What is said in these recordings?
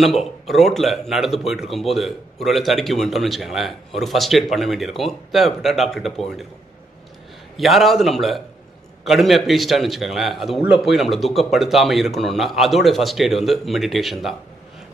நம்ம ரோட்டில் நடந்து போயிட்டு இருக்கும்போது ஒருவேளை தடுக்கி விட்டோம்னு வச்சுக்கோங்களேன் ஒரு ஃபஸ்ட் எய்ட் பண்ண வேண்டியிருக்கும் தேவைப்பட்டால் டாக்டர்கிட்ட போக வேண்டியிருக்கும். யாராவது நம்மளை கடுமையாக பேசிட்டான்னு வச்சுக்கோங்களேன் அது உள்ளே போய் நம்மளை துக்கப்படுத்தாமல் இருக்கணும்னா அதோட ஃபஸ்ட் எய்டு வந்து மெடிடேஷன் தான்.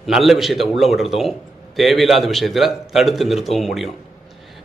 நல்ல விஷயத்தை உள்ளே விடுறதும் தேவையில்லாத விஷயத்தில் தடுத்து நிறுத்தவும் முடியும்.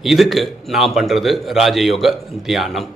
இதுக்கு நான் பண்ணுறது ராஜயோக தியானம்.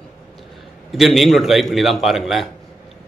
இதையும் நீங்களும் ட்ரை பண்ணி தான் பாருங்களேன்.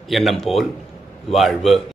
எண்ணம் போல் வாழ்வு.